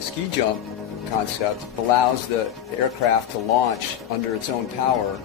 ski jump concept allows the aircraft to launch under its own power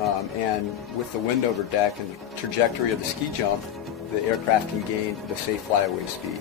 um, and with the wind over deck and the trajectory of the ski jump, the aircraft can gain the safe flyaway speed.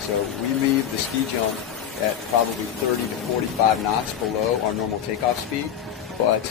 So we leave the ski jump at probably 30 to 45 knots below our normal takeoff speed, but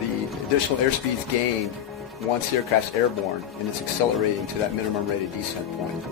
the additional airspeed is gained once the aircraft's airborne and it's accelerating to that minimum rated descent point.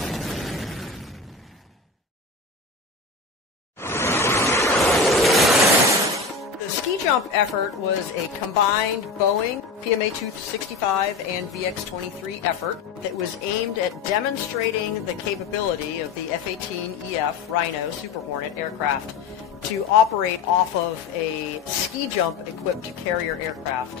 The ski jump effort was a combined Boeing PMA 265 and VX 23 effort that was aimed at demonstrating the capability of the F 18EF Rhino Super Hornet aircraft to operate off of a ski jump equipped carrier aircraft.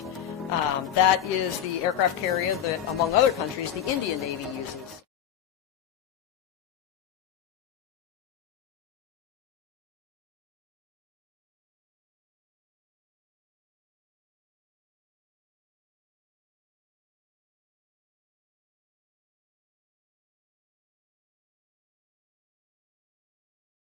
Um, that is the aircraft carrier that, among other countries, the Indian Navy uses.